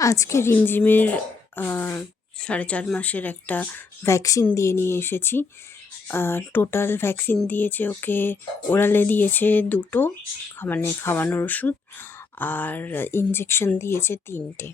আজকে রিমঝিমের সাড়ে চার মাসের একটা ভ্যাকসিন দিয়ে নিয়ে এসেছি। টোটাল ভ্যাকসিন দিয়েছে ওকে, ওরালে দিয়েছে দুটো মানে খাওয়ানোর ওষুধ, আর ইঞ্জেকশন দিয়েছে তিনটে।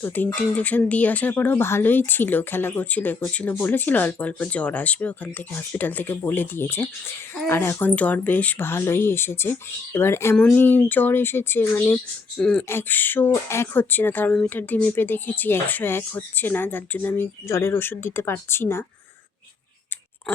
তো তিনটে ইঞ্জেকশন দিয়ে আসার পরেও ভালোই ছিল খেলা করছিল এ করছিল বলেছিল অল্প অল্প জ্বর আসবে ওখান থেকে হসপিটাল থেকে বলে দিয়েছে। আর এখন জ্বর বেশ ভালোই এসেছে। এবার এমনই জ্বর এসেছে মানে একশো এক হচ্ছে না থার্মোমিটার দিয়ে মেপে দেখেছি একশো এক হচ্ছে না যার জন্য আমি জ্বরের ওষুধ দিতে পারছি না।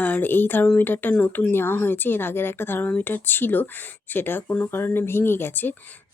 আর এই থার্মোমিটারটা নতুন নেওয়া হয়েছে এর আগের একটা থার্মোমিটার ছিল সেটা কোনো কারণে ভেঙে গেছে।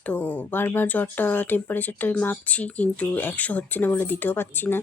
তো বারবার জ্বরটা টেম্পারেচারটা আমি মাপছি কিন্তু একশো হচ্ছে না বলে দিতেও পারছি না।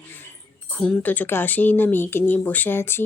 ঘুম তো চোখে আসেই না, মেয়েকে নিয়ে বসে আছি।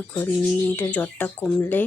এখন মেয়েটার জ্বরটা কমলে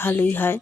ভালোই হয়।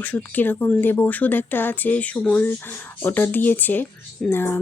ওষুধ কীরকম দেবো? ওষুধ একটা আছে, সুমল ওটা দিয়েছে।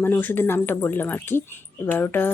মানে ওষুধের নামটা বললাম আর কি। এবার ওটা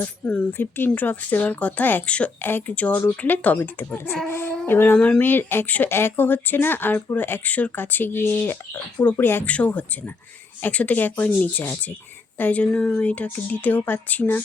ফিফটিন ড্রপস দেওয়ার কথা, একশো এক জ্বর উঠলে তবে দিতে বলেছে। এবার আমার মেয়ের একশো একও হচ্ছে না, আর পুরো একশোর কাছে গিয়ে পুরোপুরি একশোও হচ্ছে না। একশো থেকে এক পয়েন্ট নিচে আছে। তাই জন্য এটাকে দিতেও পাচ্ছি না।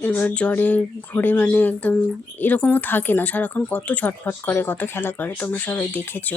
এবার জ্বরে ঘোরে মানে একদম এরকমও থাকে না। সারাক্ষণ কত ছটফট করে, কত খেলা করে, তোমরা সবাই দেখেছ।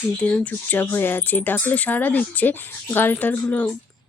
কিন্তু চুপচাপ হয়ে আছে। ডাকলে সারা দিচ্ছে, গালটালগুলো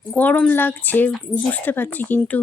গরম লাগছে, বুঝতে পারছি কিন্তু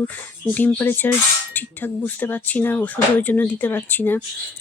টেম্পারেচার ঠিকঠাক বুঝতে পারছি না, ওষুধ ওই জন্য দিতে পারছি না,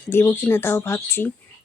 দেবো কি না তাও ভাবছি।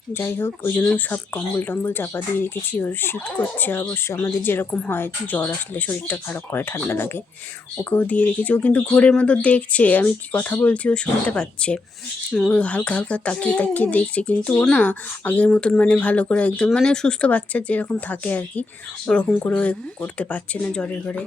যাই হোক ওই জন্য সব কম্বল টম্বল চাপা দিয়ে রেখেছি। ওর শীত করছে অবশ্য। আমাদের যেরকম হয়, জ্বর আসলে শরীরটা খারাপ করে, ঠান্ডা লাগে। ওকেও দিয়ে রেখেছি। ও কিন্তু ঘোরের মতো দেখছে। আমি কি কথা বলছি? ও শুনতে পাচ্ছে। ও হালকা হালকা তাকিয়ে তাকিয়ে দেখছে। কিন্তু ও না আগের মতন মানে ভালো করে একদম মানে সুস্থ বাচ্চা যেরকম থাকে আর কি, ওরকম করে করতে পারছে না জ্বরের ঘরে।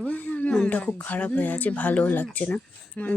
মনটা খুব খারাপ হয়ে আছে, ভালোও লাগছে না।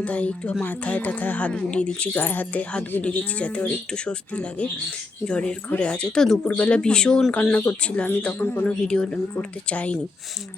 তাই একটু মাথায় টাথায় হাত বুলিয়ে দিচ্ছি, গায়ে হাতে হাত বুলিয়ে দিচ্ছি যাতে ওর একটু স্বস্তি লাগে জ্বরের ঘরে আছে। তো দুপুরবেলা ভীষণ কান্না করছিল। আমি তখন কোনো ভিডিও আমি করতে চাইনি।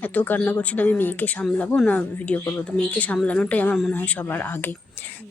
এত কান্না করছিল আমি মেয়েকে সামলাবো না ভিডিও করব? তো মেয়েকে সামলানোটাই আমার মনে হয় সবার আগে।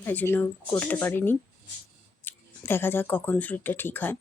তাই জন্য করতে পারিনি। দেখা যাক কখন শরীরটা ঠিক হয়।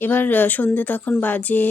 এবার সন্ধে তখন বাজে,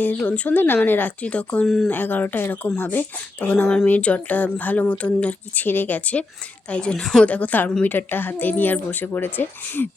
সন্ধে না মানে রাত্রি তখন এগারোটা এরকম হবে। তখন আমার মেয়ের জ্বরটা ভালো মতন আর কি ছেড়ে গেছে। তাই জন্য দেখো থার্মোমিটারটা হাতে নিয়ে আর বসে পড়েছে।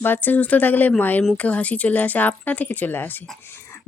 বাচ্চা সুস্থ থাকলে মায়ের মুখেও হাসি চলে আসে, আপনা থেকে চলে আসে।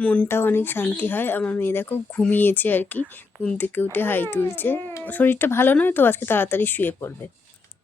মনটাও অনেক শান্তি হয়। আমার মেয়ে দেখো ঘুমিয়েছে আর কি, ঘুম থেকে উঠে হাই তুলছে। শরীরটা ভালো নয় তো, আজকে তাড়াতাড়ি শুয়ে পড়বে।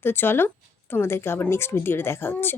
তো চলো, তোমাদেরকে আবার নেক্সট ভিডিওতে দেখা হচ্ছে।